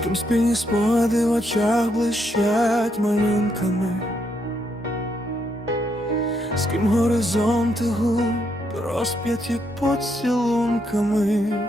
з ким спільні спогади в очах блищать малюнками, з ким горизонти губ розп'яті поцілунками.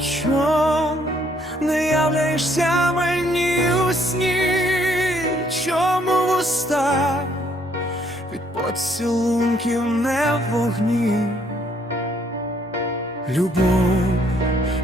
Чом не являєшся мені у сні? Чому вуста від поцілунків не в вогні? Любов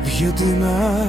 єдина,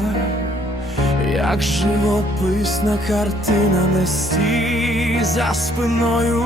як живописна картина на стій за спиною.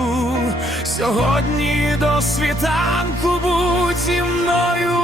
Сьогодні до світанку будь зі мною,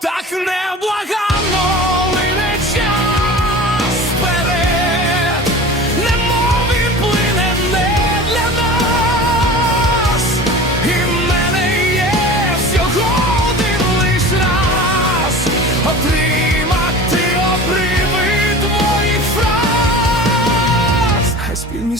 так неблаганно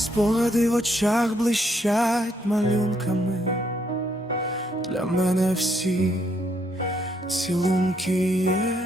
спогади в очах блищать малюнками. Для мене всі цілунки є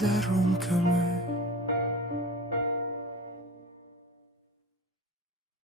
дарунками.